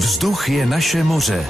Vzduch je naše moře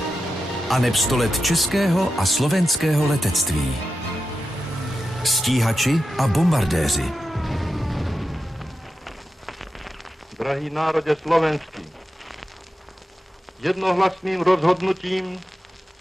a neb let českého a slovenského letectví. Stíhači a bombardéři. Drahý národě slovenský, jednohlasným rozhodnutím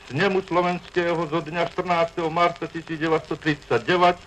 sněmu slovenského zo dňa 14. marca 1939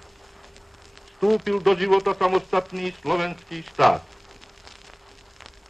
vstúpil do života samostatný slovenský štát.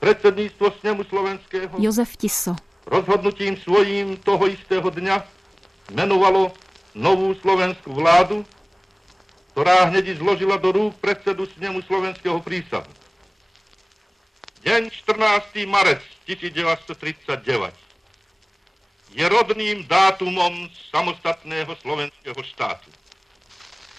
Predsedníctvo sněmu slovenského Josef Tiso. rozhodnutím svojím toho istého dňa menovalo novú slovenskú vládu, ktorá hneď zložila do rúk predsedu sněmu slovenského prísahu. Deň 14. marec 1939 je rodným dátumom samostatného slovenského štátu.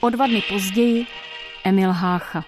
O dva dny později Emil Hácha.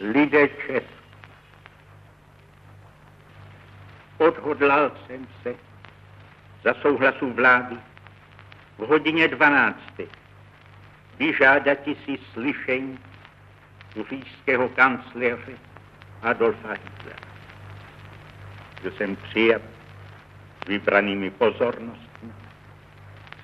lidé Česk. Odhodlal jsem se za souhlasu vlády v hodině 12. vyžádati si slyšení u říšského kancléře Adolfa Hitlera. Že jsem přijat vybranými pozornostmi,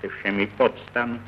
se všemi podstami,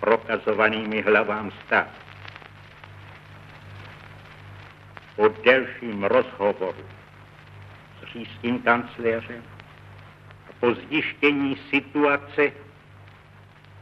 prokazovanými hlavám státu. po delším rozhovoru s říšským kancléřem a po zjištění situace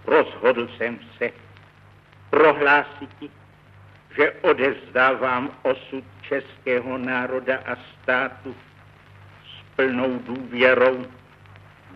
rozhodl jsem se prohlásit, že odevzdávám osud českého národa a státu s plnou důvěrou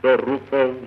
do rukou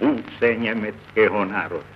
vůdce německého národa.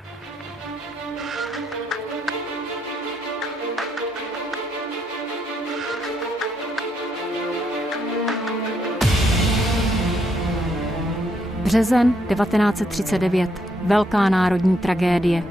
Březen 1939. Velká národní tragédie.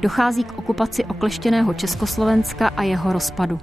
Dochází k okupaci okleštěného Československa a jeho rozpadu.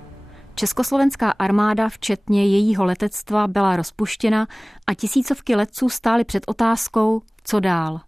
Československá armáda, včetně jejího letectva, byla rozpuštěna a tisícovky letců stály před otázkou, co dál.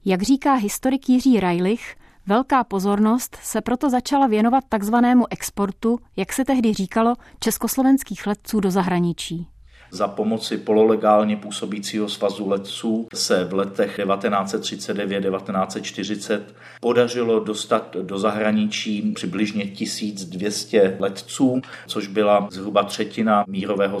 Jak říká historik Jiří Rajlich, velká pozornost se proto začala věnovat takzvanému exportu, jak se tehdy říkalo, československých letců do zahraničí. Za pomoci pololegálně působícího svazu letců se v letech 1939-1940 podařilo dostat do zahraničí přibližně 1200 letců, což byla zhruba třetina mírového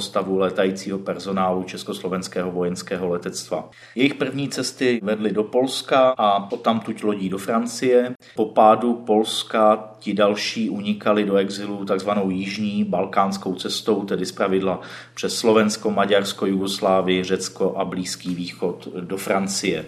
stavu letajícího personálu Československého vojenského letectva. Jejich první cesty vedly do Polska a odtamtud lodí do Francie. Po pádu Polska ti další unikali do exilu takzvanou jižní balkánskou cestou, tedy zpravidla přes Slovensko Slovensko, Maďarsko, Jugoslávii, Řecko a Blízký východ do Francie.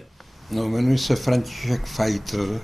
No, jmenuji se František Feitl.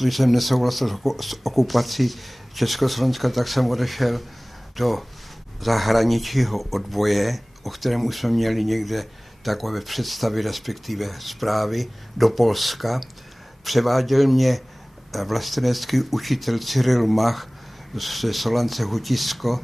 Když jsem nesouhlasil s okupací Československa, tak jsem odešel do zahraničního odboje, o kterém už jsme měli někde takové představy, respektive zprávy, do Polska. Převáděl mě vlastenecký učitel Cyril Mach ze Solance Hutisko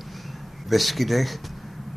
ve Skydech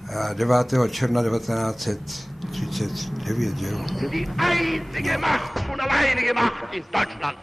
9. června 1939, jo. Die einzige Macht und alleinige Macht in Deutschland.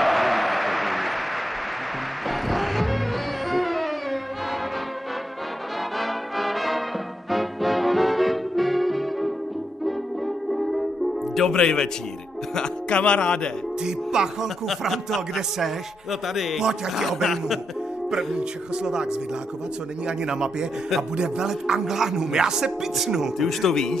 Dobrý večír. Kamaráde. Ty pachonku, Franto, kde seš? No tady. Pojď, já tě obejmu. První Čechoslovák z Vidlákova, co není ani na mapě a bude velet Anglánům. Já se picnu. Ty už to víš?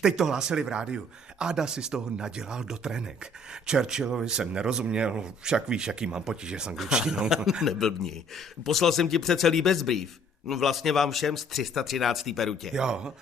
Teď to hlásili v rádiu. Ada si z toho nadělal do trenek. Churchillovi jsem nerozuměl, však víš, jaký mám potíže s angličtinou. Neblbni. Poslal jsem ti přece líbezbrief. No vlastně vám všem z 313. perutě. Jo,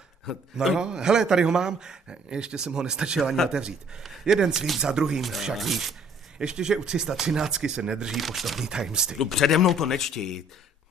No jo, hele, tady ho mám. Ještě jsem ho nestačil ani otevřít. Jeden cvít za druhým, však víš. Ještě, že u 313 se nedrží poštovní tajemství. No přede mnou to nečti,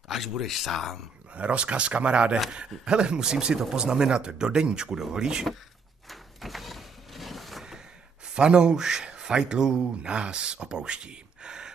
až budeš sám. Rozkaz, kamaráde. Hele, musím si to poznamenat do deníčku, dovolíš? Fanouš fajtlů nás opouští.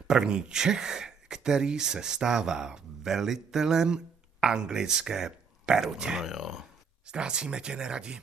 První Čech, který se stává velitelem anglické perutě. No jo. Ztrácíme tě neradi.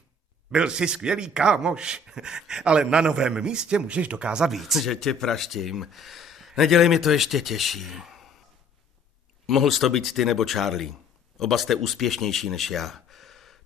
Byl jsi skvělý kámoš, ale na novém místě můžeš dokázat víc. Že tě praštím. Nedělej mi to ještě těžší. Mohl jsi to být ty nebo Charlie. Oba jste úspěšnější než já.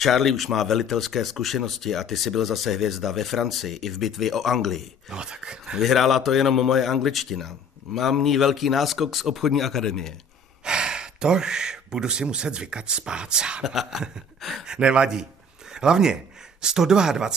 Charlie už má velitelské zkušenosti a ty jsi byl zase hvězda ve Francii i v bitvě o Anglii. No tak. Vyhrála to jenom moje angličtina. Mám ní velký náskok z obchodní akademie. Tož budu si muset zvykat spát sám. Nevadí. Hlavně 122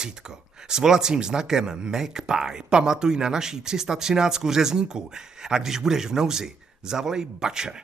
s volacím znakem Magpie pamatuj na naší 313 řezníků a když budeš v nouzi, zavolej Butcher.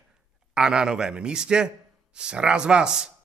A na novém místě sraz vás.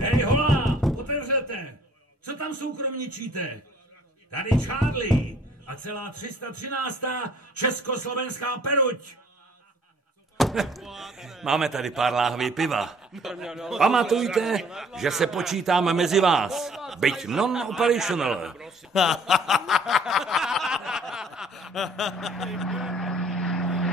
Hej, hola, otevřete. Co tam soukromničíte? Tady Charlie a celá 313. Československá peruť. Máme tady pár láhví piva. Pamatujte, že se počítáme mezi vás, byť non-operational.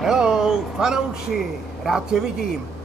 Hello, fanouši, rád tě vidím.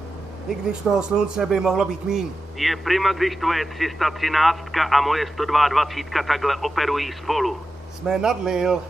I když toho slunce by mohlo být míň. Je prima, když tvoje 313 a moje 122 takhle operují spolu. Jsme nad Lil.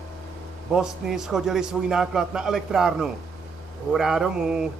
Bostony schodili svůj náklad na elektrárnu. Hurá domů.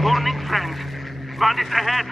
Morning, friends. Bandits ahead.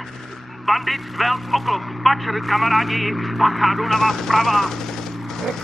Bandits 12 o'clock. Butcher, kamarádi, bacha, jdu na vás zprava.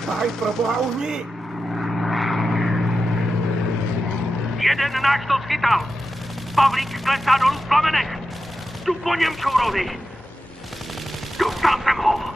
Magpie, pro boha uhni! Jeden náš to schytal. Pavlík klesá dolů v plamenech. Jdu po něm, čourovi. Dostal jsem ho.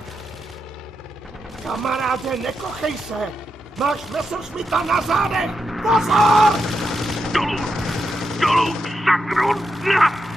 Kamaráde, nekochej se! Máš Messerschmitta na zádech! Pozor! Dolů! Dolů, sakru! Na!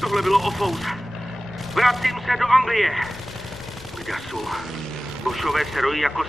Tohle bylo ofous. Vracím se do Anglie. Kde jsou? Bošové se rojí jako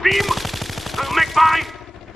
beam! Uh, eh, Magpie!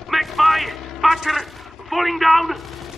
Magpie! Patcher! Falling down!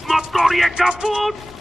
Motorje kaput.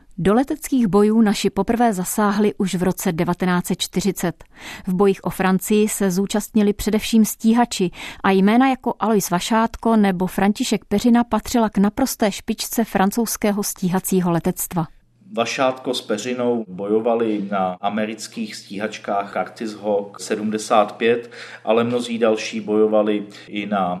Do leteckých bojů naši poprvé zasáhli už v roce 1940. V bojích o Francii se zúčastnili především stíhači a jména jako Alois Vašátko nebo František Peřina patřila k naprosté špičce francouzského stíhacího letectva. Vašátko s Peřinou bojovali na amerických stíhačkách Artis Hawk 75, ale mnozí další bojovali i na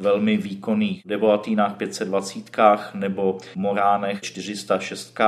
velmi výkonných Devoatínách 520 nebo Moránech 406,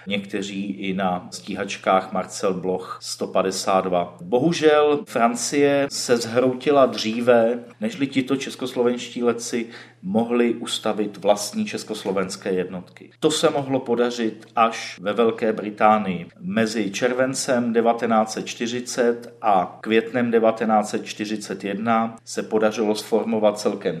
někteří i na stíhačkách Marcel Bloch 152. Bohužel Francie se zhroutila dříve, nežli tito českoslovenští letci mohli ustavit vlastní československé jednotky. To se mohlo podařit až ve Velké Británii. Mezi červencem 1940 a květnem 1941 se podařilo sformovat celkem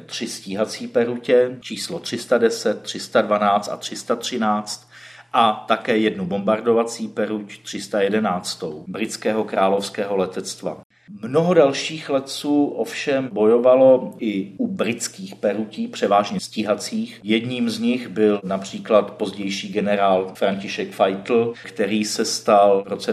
tři stíhací perutě, číslo 310, 312 a 313, a také jednu bombardovací peruť 311. britského královského letectva. Mnoho dalších letců ovšem bojovalo i u britských perutí, převážně stíhacích. Jedním z nich byl například pozdější generál František Feitl, který se stal v roce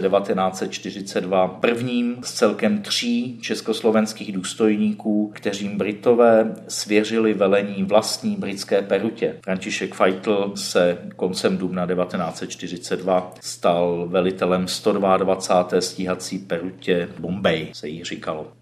1942 prvním z celkem tří československých důstojníků, kteřím Britové svěřili velení vlastní britské perutě. František Feitl se koncem dubna 1942 stal velitelem 122. stíhací perutě Bombay se jí říkalo.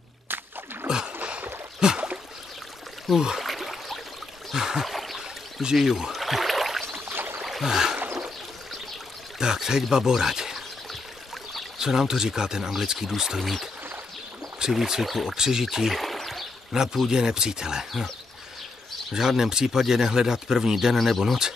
Uh. Žiju. Tak, teď baborať. Co nám to říká ten anglický důstojník? Při výcviku o přežití na půdě nepřítele. No. V žádném případě nehledat první den nebo noc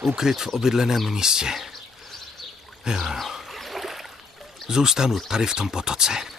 ukryt v obydleném místě. Jo. Zůstanu tady v tom potoce.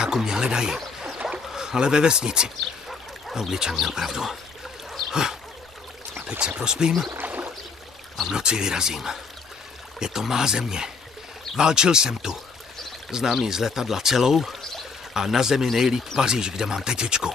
Kopčáku mě hledají, ale ve vesnici. Angličan měl pravdu. Teď se prospím a v noci vyrazím. Je to má země. Válčil jsem tu. Znám ji z letadla celou a na zemi nejlíp Paříž, kde mám tetičku.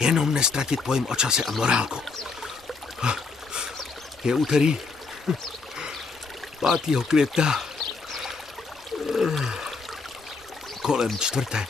Jenom nestratit pojem o čase a morálku. Je úterý 5. května kolem čtvrté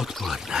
odpoledne.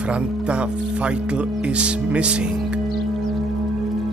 Franta Feitel is missing.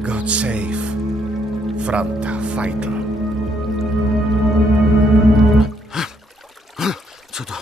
God save Franta Feitel. Co to?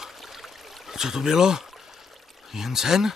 Co to bylo? Jensen?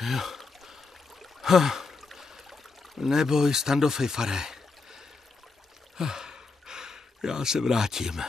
Jo. Ha. Neboj, standofej, faré. Já se vrátím.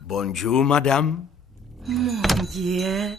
Bonjour, madame. Mon Dieu,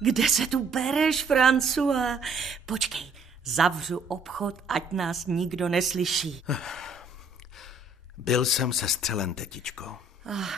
kde se tu bereš, Francua? Počkej, zavřu obchod, ať nás nikdo neslyší. Byl jsem se střelen, tetičko. Ah,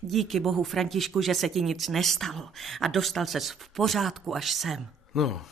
díky bohu, Františku, že se ti nic nestalo a dostal ses v pořádku až sem. No,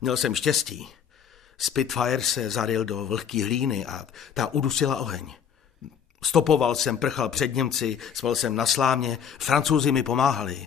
měl jsem štěstí. Spitfire se zaril do vlhký hlíny a ta udusila oheň. Stopoval jsem, prchal před Němci, spal jsem na slámě, francouzi mi pomáhali,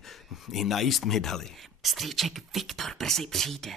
i najíst mi dali. Strýček Viktor brzy přijde.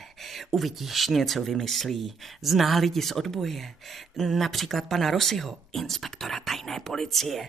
Uvidíš, něco vymyslí. Zná lidi z odboje. Například pana Rosyho, inspektora tajné policie.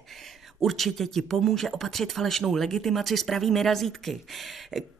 Určitě ti pomůže opatřit falešnou legitimaci s pravými razítky.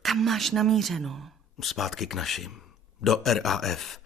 Kam máš namířeno? Zpátky k našim. Do RAF.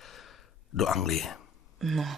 Do Anglie. No,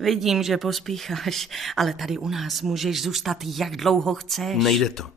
vidím, že pospícháš, ale tady u nás můžeš zůstat, jak dlouho chceš. Nejde to.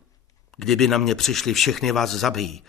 Kdyby na mě přišli, všechny vás zabijí.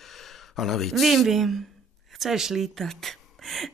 A navíc... Vím, vím. Chceš lítat.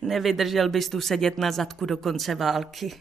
Nevydržel bys tu sedět na zadku do konce války.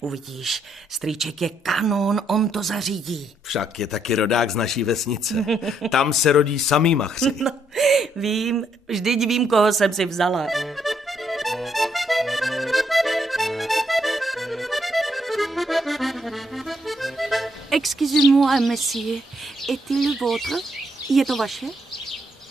Uvidíš, strýček je kanon, on to zařídí. Však je taky rodák z naší vesnice. Tam se rodí samý machři. No, vím, vždyť vím, koho jsem si vzala. Excusez-moi, monsieur. Est-il le vôtre? Je to vaše?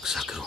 Sakru,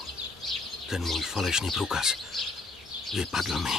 ten můj falešný průkaz. Vypadl mi.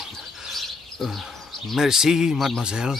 Uh, merci, mademoiselle.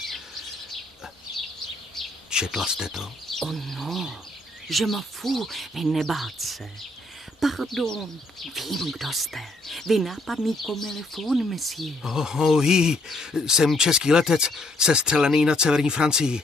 Četla jste to? Oh no, je m'en fous, vy nebát se. Pardon, vím, kdo jste. Vy nápadný komelefon, monsieur. Oh, oh, jí, jsem český letec, sestřelený nad severní Francii.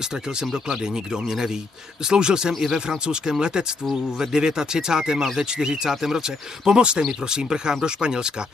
Ztratil jsem doklady, nikdo mě neví. Sloužil jsem i ve francouzském letectvu ve 39. a ve 40. roce. Pomozte mi, prosím, prchám do Španělska.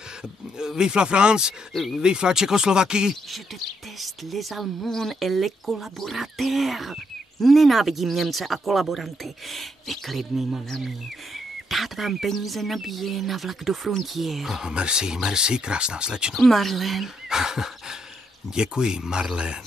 Vive la France, vive la Čekoslovakie. Je déteste les Allemands et les collaborateurs. Nenávidím Němce a kolaboranty. Vyklidný, monami. Dát vám peníze nabíje na vlak do frontier. Oh, merci, merci, krásná slečno. Marlene. Děkuji, Marlene.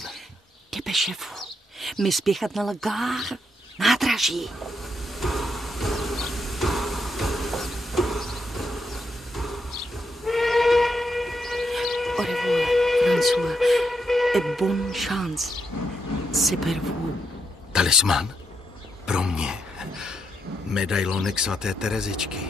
Depeševu. My spěchat na lagár. Nádraží. Au revoir, François. Et bonne chance. C'est pour vous. Talisman? Pro mě. Medailonek svaté Terezičky.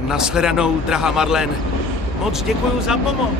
Nashledanou, drahá Marlen. Moc děkuji za pomoc.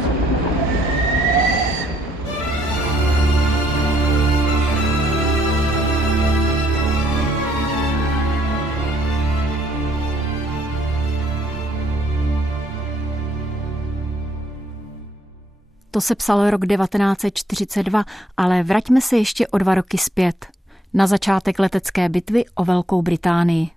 To se psal rok 1942, ale vraťme se ještě o dva roky zpět. Na začátek letecké bitvy o Velkou Británii.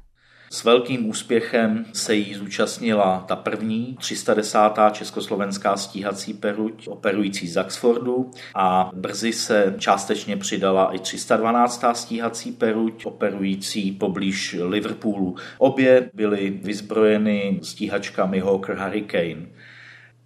S velkým úspěchem se jí zúčastnila ta první 310. československá stíhací peruť operující z Oxfordu a brzy se částečně přidala i 312. stíhací peruť operující poblíž Liverpoolu. Obě byly vyzbrojeny stíhačkami Hawker Hurricane.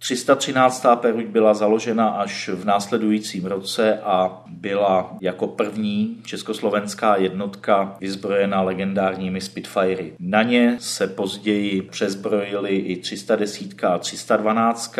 313. peruť byla založena až v následujícím roce a byla jako první československá jednotka vyzbrojena legendárními Spitfirey. Na ně se později přezbrojili i 310 a 312.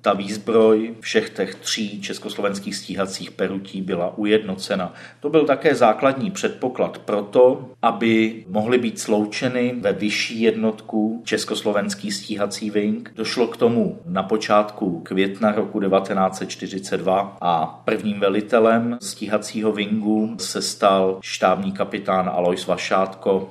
Ta výzbroj všech těch tří československých stíhacích perutí byla ujednocena. To byl také základní předpoklad pro to, aby mohly být sloučeny ve vyšší jednotku československý stíhací wing. Došlo k tomu na počátku května roku 1942 a prvním velitelem stíhacího wingu se stal štábní kapitán Alois Vašátko,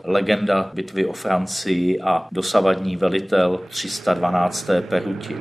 legenda bitvy o Francii a dosavadní velitel 312. Peruti.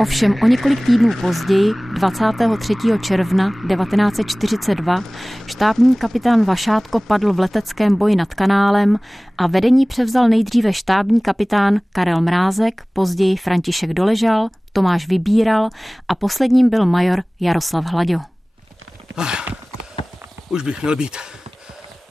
Ovšem o několik týdnů později, 23. června 1942, štábní kapitán Vašátko padl v leteckém boji nad kanálem a vedení převzal nejdříve štábní kapitán Karel Mrázek, později František Doležal, Tomáš Vybíral a posledním byl major Jaroslav Hlaďo. Ah, už bych měl být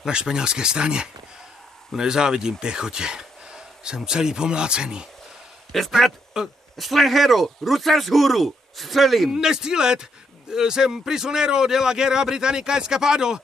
na španělské straně. Nezávidím pěchotě. Jsem celý pomlácený. Estat! Slenhero, ruce vzhůru! Střelím! Nestřílet! Jsem prisionero de la guerra británica escapado.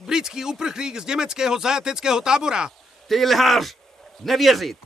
Britský uprchlík z německého zajateckého tábora. Ty lhář! Nevěřit!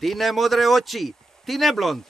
Ty nemodré oči! Ty neblond!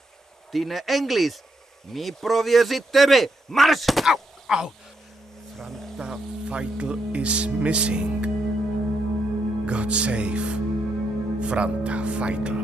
Ty neenglis! Mi prověřit tebe! Marš! Au! Au! Franta Feitel is missing. God save Franta Feitel.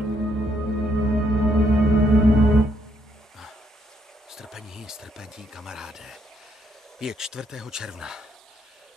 Strpení, strpení, kamaráde. Je 4. června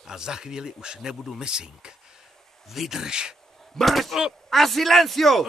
a za chvíli už nebudu missing. Vydrž. Marš a silencio!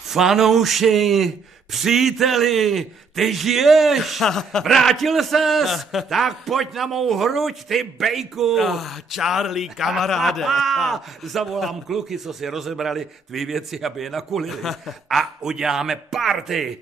Fanouši, příteli, ty žiješ? Vrátil ses? Tak pojď na mou hruď, ty bejku. Ah, Charlie, kamaráde. Zavolám kluky, co si rozebrali tvý věci, aby je nakulili. A uděláme party.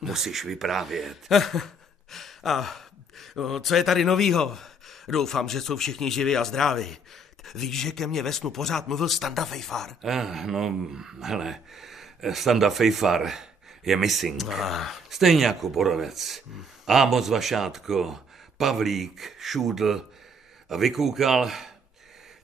Musíš vyprávět. A co je tady novýho? Doufám, že jsou všichni živí a zdraví. Víš, že ke mně ve snu pořád mluvil Standa Fejfar? Ah, no, hele, Standa Fejfar je missing. Ah. Stejně jako Borovec. Ámoc Vašátko, Pavlík, Šúdl a Vykoukal,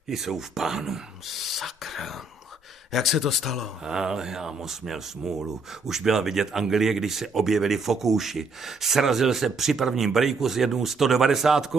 ti jsou v pánu. Sakra, jak se to stalo? Ale já moc měl smůlu. Už byla vidět Anglie, když se objevili fokouši. Srazil se při prvním breaku s jednou 190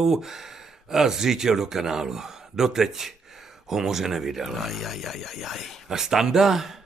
a zřítil do kanálu. Doteď ho moře nevydal. Aj, aj, aj, aj, aj. A Standa?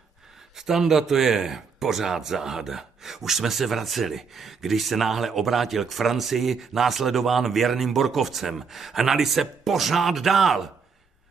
Standa to je pořád záhada. Už jsme se vraceli, když se náhle obrátil k Francii, následován věrným Borkovcem. Hnali se pořád dál.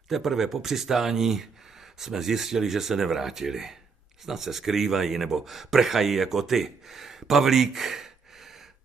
Teprve po přistání jsme zjistili, že se nevrátili. Snad se skrývají nebo prchají jako ty. Pavlík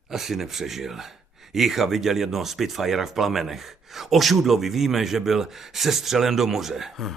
asi nepřežil. Jícha viděl jednoho Spitfire v plamenech. O Šudlovi víme, že byl sestřelen do moře. Hm.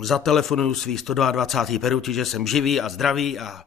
Zatelefonuju svý 122. peruti, že jsem živý a zdravý a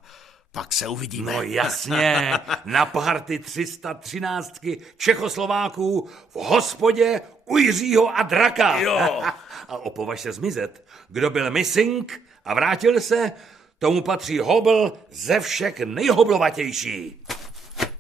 pak se uvidíme. No jasně, na party 313 Čechoslováků v hospodě u Jiřího a Draka. Jo. A opovaž se zmizet. Kdo byl missing a vrátil se, tomu patří hobl ze všech nejhoblovatější.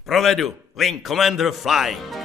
Provedu. Wing Commander Fly.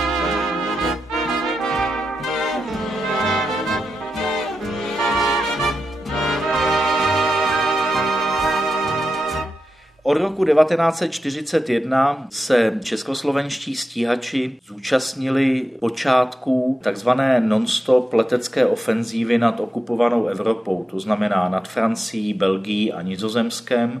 Roku 1941 se českoslovenští stíhači zúčastnili počátku takzvané non-stop letecké ofenzívy nad okupovanou Evropou, to znamená nad Francií, Belgií a Nizozemskem.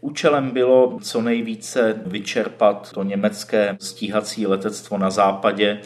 Účelem bylo co nejvíce vyčerpat to německé stíhací letectvo na západě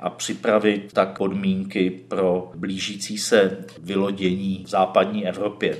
a připravit tak podmínky pro blížící se vylodění v západní Evropě.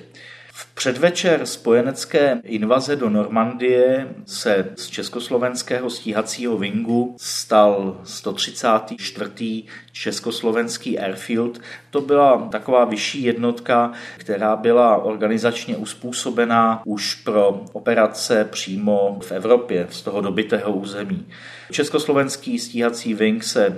V předvečer spojenecké invaze do Normandie se z československého stíhacího vingu stal 134. československý airfield. To byla taková vyšší jednotka, která byla organizačně uspůsobená už pro operace přímo v Evropě z toho dobitého území. Československý stíhací wing se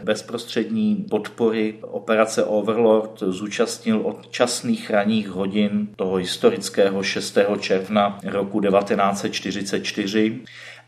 bezprostřední podpory operace Overlord zúčastnil od časných raných hodin toho historického 6. června roku 1944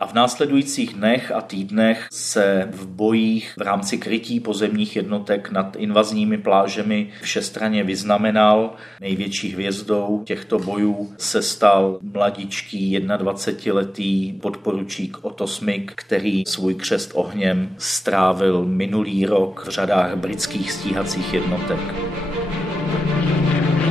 a v následujících dnech a týdnech se v bojích v rámci krytí pozemních jednotek nad invazními plážemi všestraně vyznamenal. Největší hvězdou těchto bojů se stal mladičký 21-letý podporučík Otto Smik, který svůj křest ohněm strávil minulý rok v řadách britských stíhacích jednotek.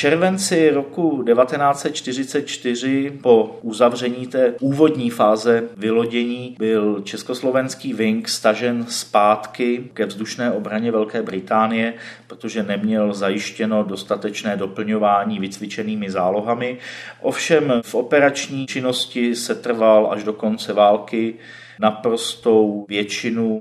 Červenci roku 1944 po uzavření té úvodní fáze vylodění byl československý Wing stažen zpátky ke vzdušné obraně Velké Británie, protože neměl zajištěno dostatečné doplňování vycvičenými zálohami. Ovšem v operační činnosti se trval až do konce války Naprostou většinu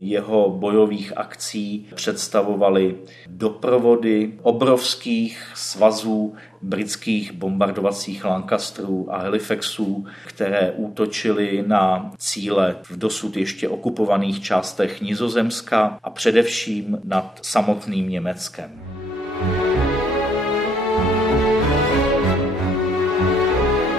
jeho bojových akcí představovaly doprovody obrovských svazů britských bombardovacích Lancasterů a Halifaxů, které útočily na cíle v dosud ještě okupovaných částech Nizozemska a především nad samotným Německem.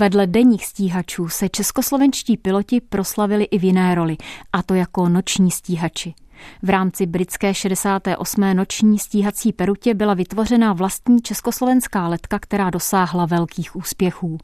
Vedle denních stíhačů se českoslovenští piloti proslavili i v jiné roli, a to jako noční stíhači. V rámci britské 68. noční stíhací perutě byla vytvořena vlastní československá letka, která dosáhla velkých úspěchů.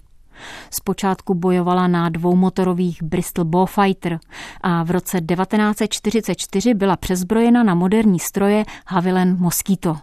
Zpočátku bojovala na dvoumotorových Bristol Bowfighter a v roce 1944 byla přezbrojena na moderní stroje Havilland Mosquito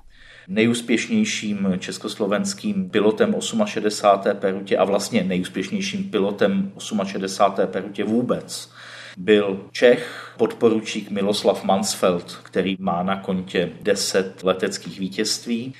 nejúspěšnějším československým pilotem 68. perutě a vlastně nejúspěšnějším pilotem 68. perutě vůbec byl Čech, podporučík Miloslav Mansfeld, který má na kontě 10 leteckých vítězství.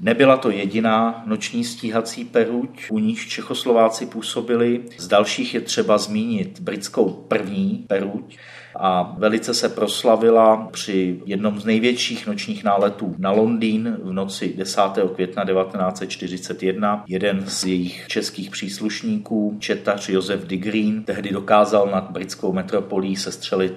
Nebyla to jediná noční stíhací peruť, u níž Čechoslováci působili. Z dalších je třeba zmínit britskou první peruť, a velice se proslavila při jednom z největších nočních náletů na Londýn v noci 10. května 1941. Jeden z jejich českých příslušníků, četař Josef de Green, tehdy dokázal nad britskou metropolí sestřelit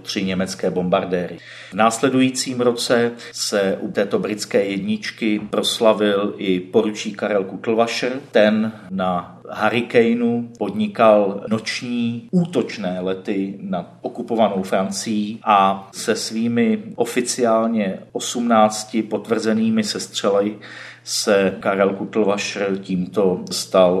tři německé bombardéry. V následujícím roce se u této britské jedničky proslavil i poručík Karel Kutlvašer. Ten na Hurricaneu podnikal noční útočné lety na okupovanou Francii a se svými oficiálně 18 potvrzenými sestřely se Karel Kutlvašer tímto stal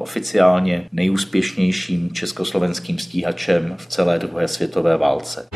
oficiálně nejúspěšnějším československým stíhačem v celé druhé světové válce.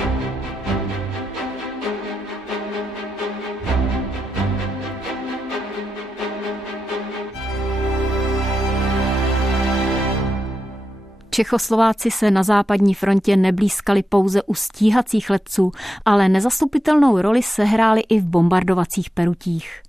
Čechoslováci se na západní frontě neblízkali pouze u stíhacích letců, ale nezastupitelnou roli sehráli i v bombardovacích perutích.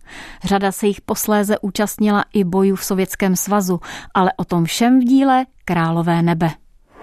Řada se jich posléze účastnila i bojů v Sovětském svazu, ale o tom všem v díle Králové nebe.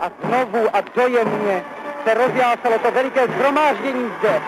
A znovu a dojemně se rozjásalo to veliké zhromáždění zde.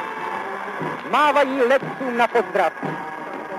Mávají letcům na pozdrav.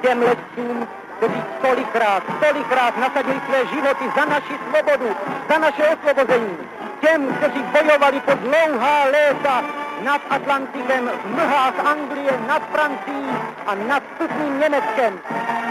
Těm letcům, kteří tolikrát, tolikrát nasadili své životy za naši svobodu, za naše osvobození. Těm, kteří bojovali po dlouhá léta nad Atlantikem, v mlhách Anglie, nad Francií a nad tutným Německem.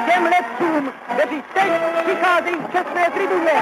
Těm letcům, kteří teď přicházejí z čestné tribuně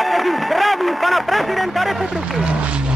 a kteří zdraví pana prezidenta republiky.